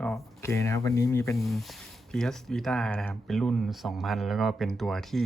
ก็โอเคนะครับวันนี้มีเป็น PS Vita นะครับ เป็นรุ่น 2000 แล้วก็เป็นตัวที่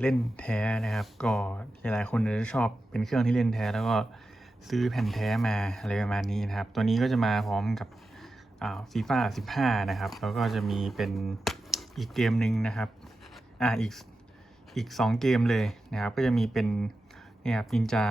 เล่นแท้นะครับ ก็หลายๆคนจะชอบเป็นเครื่องที่เล่นแท้แล้วก็ซื้อแผ่นแท้มาอะไรประมาณนี้นะครับ ตัวนี้ก็จะมาพร้อมกับอ่าฟีฟ่า15นะครับ แล้วก็จะมีเป็นอีกเกมหนึ่งนะครับ อ่าอีกอีก2เกมเลยนะครับ ก็จะมีเป็นเนี่ยครับนินจา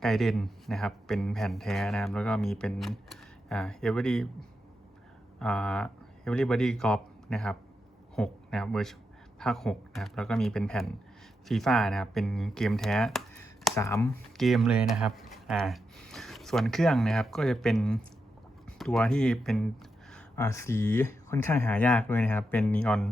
ไกเดนนะครับ เป็นแผ่นแท้นะครับ แล้วก็มีเป็นอ่า Every อ่า Everybody Golf นะครับ6นะครับเวอร์ชภาค6นะครับแล้วก็มีเป็นแผ่นฟีฟ่านะครับเป็นเกมแท้ 3 เกมเลยนะครับอ่าส่วนเครื่องนะครับก็จะเป็นตัวที่เป็นอ่าสีค่อนข้างหายากด้วยนะครับ เป็นนีออน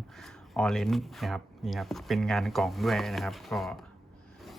ออเรนจ์นะครับนี่ครับเป็นงานกล่องด้วยนะครับ ก็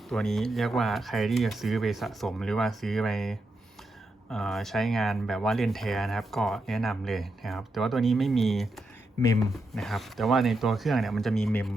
ตัวนี้เรียกว่าใครที่จะซื้อไปสะสมหรือว่าซื้อไป ใช้งานแบบว่าเล่นแท้นะครับก็แนะนำเลยนะครับ แต่ว่าตัวนี้ไม่มีเมมนะครับ แต่ว่าในตัวเครื่องเนี่ยมันจะมีเมม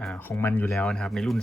อของมันอยู่แล้วนะครับ ในรุ่น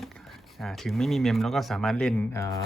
2000 ถึงไม่มีเมมแล้วก็สามารถเล่นเอ่อ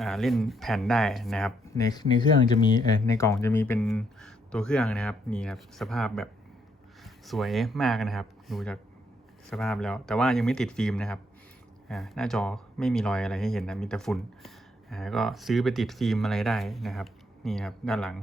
อ่าเล่นแผ่นได้นะครับ ในในเครื่องจะมีในกล่องจะมีเป็นตัวเครื่องนะครับนี่ครับสภาพแบบสวยมากนะครับ ดูจากสภาพแล้ว แต่ว่ายังไม่ติดฟิล์มนะครับหน้าจอไม่มีรอยอะไรให้เห็นนะมีแต่ฝุ่น ก็ซื้อไปติดฟิล์มอะไรได้นะครับนี่ครับด้านหลัง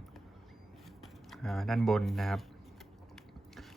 ด้านบนนะครับ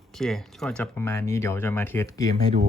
โอเคก็จะประมาณนี้เดี๋ยวจะมาเทสเกมให้ดู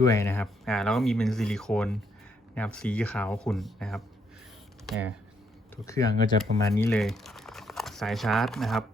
ด้วยนะครับอ่าแล้วก็มีเป็นซิลิโคนนะครับสีขาวขุ่นนะครับอ่าตัวเครื่องก็จะประมาณนี้เลย สายชาร์จนะครับ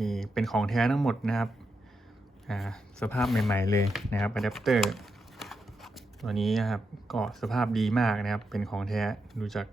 นี่เป็นของแท้ทั้งหมดนะครับอ่าสภาพใหม่ ๆเลยนะครับอะแดปเตอร์ตัวนี้นะครับก็สภาพดีมากนะครับเป็นของแท้ดูจาก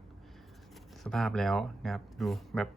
สภาพแล้วนะครับ ดูแบบ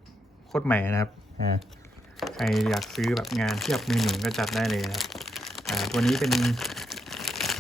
โคตรใหม่นะครับอ่าใครอยากซื้อแบบงานเทียบมือหนึ่งก็จัดได้เลยนะครับอ่าตัวนี้เป็น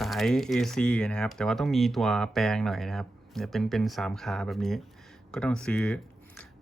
สาย AC นะครับ แต่ว่าต้องมีตัวแปลงหน่อยนะครับเนี่ยเป็นเป็นสามขาแบบนี้ ก็ต้องซื้อ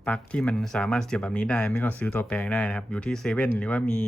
ปลั๊กที่มันสามารถเสียบแบบนี้ได้ ไม่ก็ซื้อตัวแปลงได้นะครับ อยู่ที่เซเว่นหรือว่ามี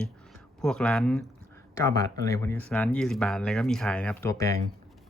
พวกร้าน9บาทอะไรพวกนี้ร้าน20บาทอะไรก็มีขายนะครับ ตัวแปลง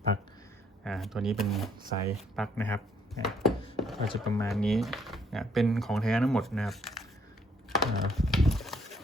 ปลั๊กอ่าตัวนี้เป็นสายปลั๊กนะครับ ก็จะประมาณนี้นะเป็นของแท้ทั้งหมดนะครับ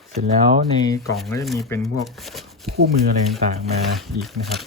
เสร็จแล้วในกล่องก็จะมีเป็นพวกคู่มืออะไรต่างๆมาอีกนะครับ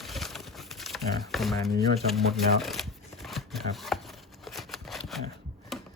อ่าประมาณนี้ก็จะหมดแล้วนะครับอ่า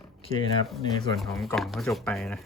โอเคนะครับในส่วนของกล่องก็จบไปนะ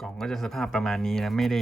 กล่องก็จะสภาพประมาณนี้นะไม่ได้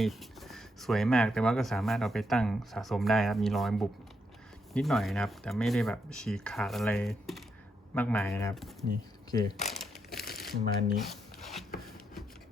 สวยมากแต่ว่าก็สามารถเอาไปตั้งสะสมได้นะครับมีรอยบุบนิดหน่อยนะครับ แต่ไม่ได้แบบฉีกขาดอะไรมากมายนะครับนี่ เคประมาณนี้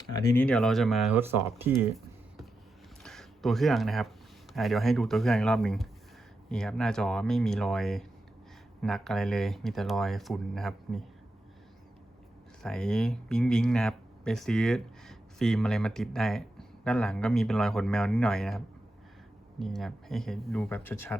อ่าทีนี้เดี๋ยวเราจะมาทดสอบที่ตัวเครื่องนะครับอ่าเดี๋ยวให้ดูตัวเครื่องอีกรอบหนึ่งนี่ครับหน้าจอไม่มีรอยหนักอะไรเลย มีแต่รอยฝุ่นนะครับนี่ใสวิ้งวิ้งนะครับ ไปซื้อฟิล์มอะไรมาติดได้ ด้านหลังก็มีเป็นรอยขนแมวนิดหน่อยนะครับ นี่นะครับให้เห็นดูแบบชัด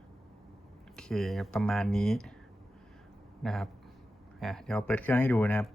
ๆโอเคประมาณนี้นะครับ อะเดี๋ยวเปิดเครื่องให้ดูนะครับ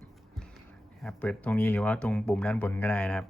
เปิดตรงนี้หรือว่าตรงปุ่มด้านบนก็ได้นะครับ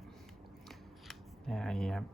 อันนี้ครับ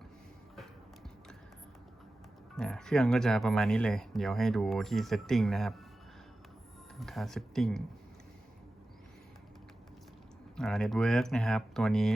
อะเครื่องก็จะประมาณนี้เลย เดี๋ยวให้ดูที่ setting นะครับค่า setting อ่า network นะครับ ตัวนี้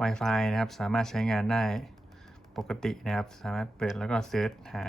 Wi-Fi นะครับ สามารถใช้งานได้ปกตินะครับ สามารถเปิดแล้วก็เซิร์ชหา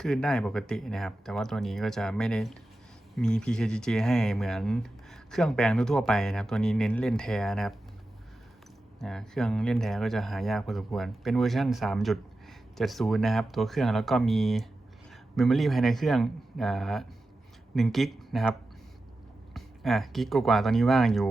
คลื่นได้ปกตินะครับ แต่ว่าตัวนี้ก็จะไม่ได้ มี PKGJ ให้เหมือนเครื่องแปลงทั่วไปนะครับ ตัวนี้เน้นเล่นแท้นะครับเครื่องเล่นแท้ก็จะหายากพอสมควร เป็นเวอร์ชัน3.70 นะครับ ตัวเครื่องแล้วก็มี Memory ภายในเครื่องอ่า1กิกนะครับอ่ากิกกว่าตอนนี้ว่างอยู่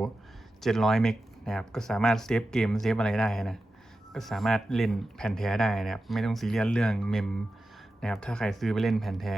700 เมกนะครับ ก็สามารถเซฟเกมเซฟอะไรได้นะ ก็สามารถเล่นแผ่นแท้ได้นะครับ ไม่ต้องซีเรียสเรื่องเมมนะครับ ถ้าใครซื้อไปเล่นแผ่นแท้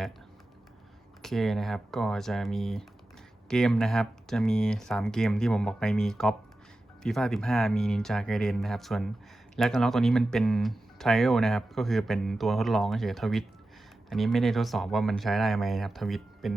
เคนะครับ ก็จะมีเกมนะครับ จะมี 3 เกมที่ผมบอกไปมีก๊อปฟีฟ่า15มีนินจาไกเดนนะครับ ส่วนแลกกันล็อกตัวนี้มันเป็น trial นะครับ ก็คือเป็นตัวทดลองเฉยทวิต อันนี้ไม่ได้ทดสอบว่ามันใช้ได้ไหมนะครับทวิตเป็น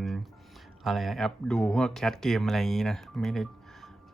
อะไรแอปดูพวกแคสเกมอะไรอย่างนี้นะ ไม่ได้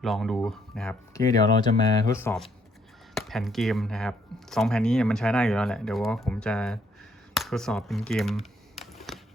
ลองดูนะครับโอเคเดี๋ยวเราจะมาทดสอบแผ่นเกมนะครับสองแผ่นนี้มันใช้ได้อยู่แล้วแหละ เดี๋ยวว่าผมจะทดสอบเป็นเกม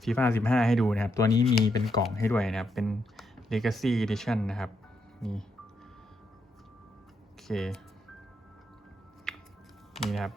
ฟีฟ่า15ให้ดูนะครับ ตัวนี้มีเป็นกล่องให้ด้วยนะครับ เป็น Legacy Edition นะครับ นี่ โอเค นี่นะครับ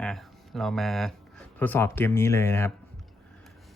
อะ เรามาทดสอบเกมนี้เลยนะครับ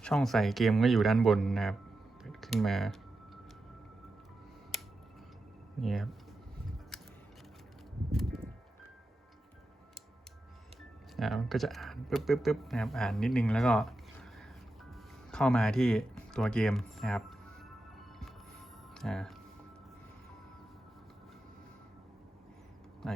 ช่องใส่เกมก็อยู่ด้านบนนะครับเปิดขึ้นมา นี่ครับอ่ามันก็จะอ่านปึ๊บปึ๊บปึ๊บนะครับอ่านนิดนึงแล้วก็ เข้ามาที่ตัวเกมนะครับ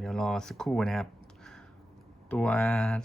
เดี๋ยวรอสักครู่นะครับ ตัว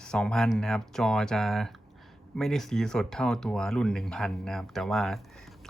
2,000 นะครับ จอจะไม่ได้สีสดเท่าตัวรุ่น 1,000 นะครับ แต่ว่า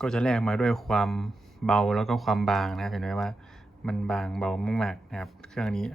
ก็จะแลกมาด้วยความเบาแล้วก็ความบางนะเห็นไหมว่า มันบางเบามากๆนะครับ เครื่องนี้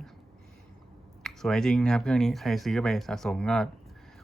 สวยจริงนะครับ เครื่องนี้ใครซื้อไปสะสมก็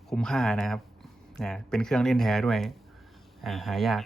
คุ้มค่านะครับเนี่ยเป็นเครื่องเล่นแท้ด้วย หายาก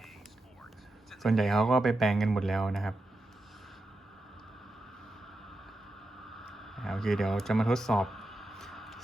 ส่วนใหญ่เขาก็ไปแปลงกันหมดแล้วนะครับโอเคเดี๋ยวจะมาทดสอบ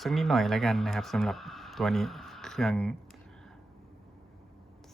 สักนิดหน่อยแล้วกันนะครับสำหรับตัวนี้เครื่อง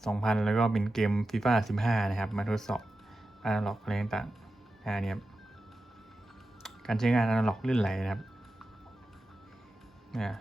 2,000 แล้วก็เป็นเกม FIFA 15 นะครับ มาทดสอบอนาล็อกอะไรต่างๆอ่าเนี่ยครับการใช้งานอนาล็อกลื่นไหลนะครับเนี่ย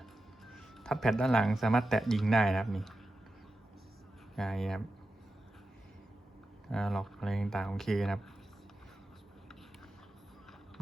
ทับแพดด้านหลังสามารถแตะยิงได้นะครับนี่ อ่านี่ครับอนาล็อกอะไรต่างๆโอเคนะครับ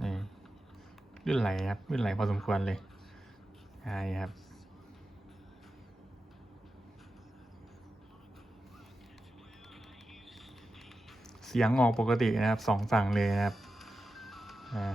นี่ลื่นไหลครับลื่นไหลพอสมควรเลยใช่ครับเสียงออกปกตินะครับสองฝั่งเลยนะครับอ่า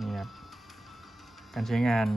นี่ครับการใช้งาน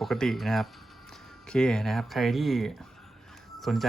ปกตินะครับ โอเคนะครับ ใครที่สนใจ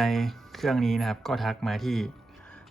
เครื่องนี้นะครับ ก็ทักมาที่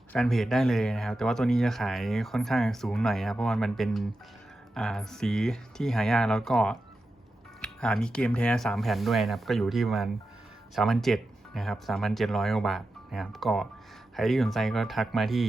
แฟนเพจได้เลยนะครับ แต่ว่าตัวนี้จะขายค่อนข้างสูงหน่อยนะครับ เพราะว่ามันเป็นสีที่หายากแล้วก็มีเกมแท้สามแผ่นด้วยนะครับ ก็อยู่ที่ประมาณสามพันเจ็ดนะครับสามพันเจ็ดร้อยกว่าบาทนะครับ ก็ใครที่สนใจก็ทักมาที่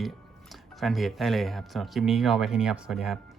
แฟนเพจได้เลยครับสำหรับคลิปนี้ก็ไปแค่นี้ครับ สวัสดีครับ